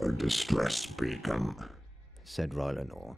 A distress beacon. said Rylanor.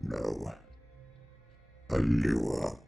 No. A lure.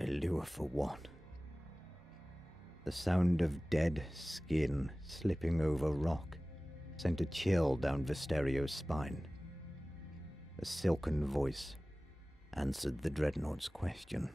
A lure for what? The sound of dead skin slipping over rock sent a chill down Visterio's spine. A silken voice answered the dreadnaught's question.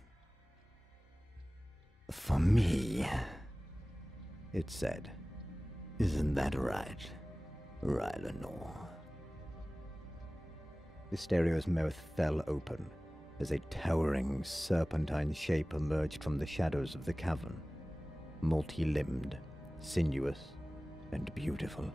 For me, it said. Isn't that right, Rylanor? Visterio's mouth fell open as a towering serpentine shape emerged from the shadows of the cavern, multi-limbed, sinuous, and beautiful.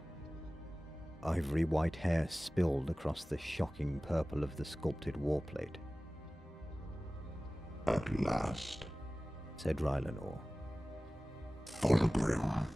Ivory white hair spilled across the shocking purple of the sculpted warplate, At last. said Rylanor. Fulgrim.